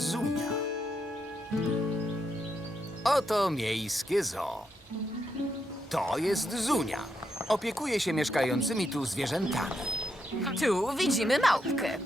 Zunia. Oto miejskie zoo. To jest Zunia. Opiekuje się mieszkającymi tu zwierzętami. Tu widzimy małpkę.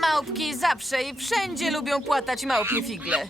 Małpki zawsze i wszędzie lubią płatać małpie figle.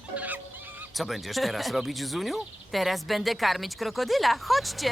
Co będziesz teraz robić, Zuniu? Teraz będę karmić krokodyla. Chodźcie.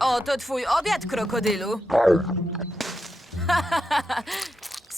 Oto twój obiad, krokodylu.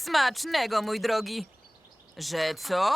Smacznego, mój drogi. Że co?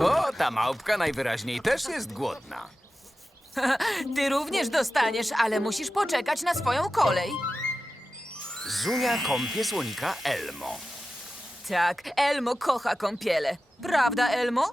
O, ta małpka najwyraźniej też jest głodna. Ty również dostaniesz, ale musisz poczekać na swoją kolej. Zunia kąpie słonika Elmo. Tak, Elmo kocha kąpiele. Prawda, Elmo?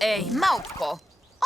Ej, małpko,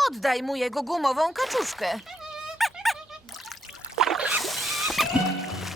oddaj mu jego gumową kaczuszkę.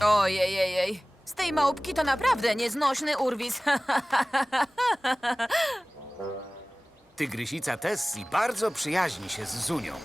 Ojej, z tej małpki to naprawdę nieznośny urwis. Tygrysica Tessie bardzo przyjaźni się z Zunią.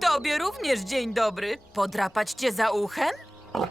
Tobie również dzień dobry. Podrapać cię za uchem?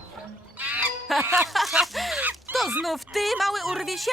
To znów ty, mały urwisie?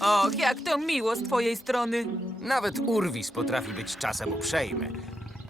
Och, jak to miło z twojej strony. Nawet urwis potrafi być czasem uprzejmy.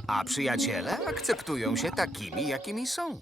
A przyjaciele akceptują się takimi, jakimi są.